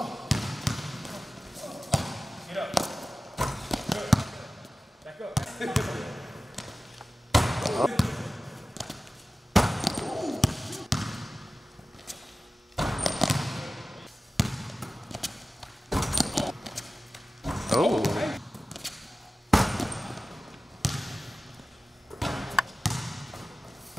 Oh.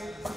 Gracias.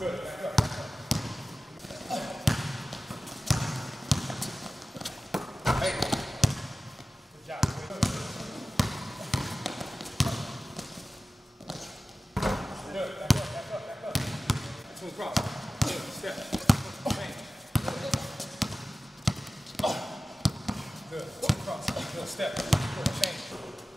two.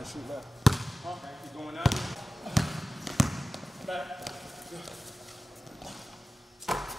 and shoot left. Keep going up. Back.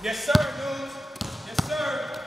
Yes, sir, dudes. Yes, sir.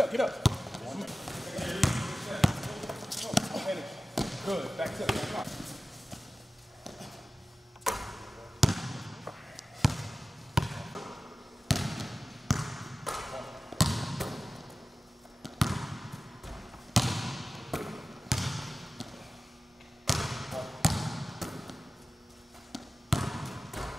up, get up.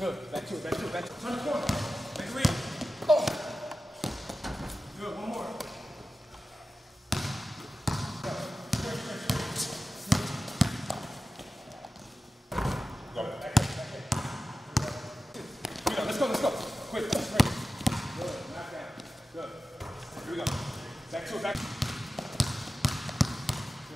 Good. Back to it, back to it, back to it. Turn the corner. Make a read. Oh.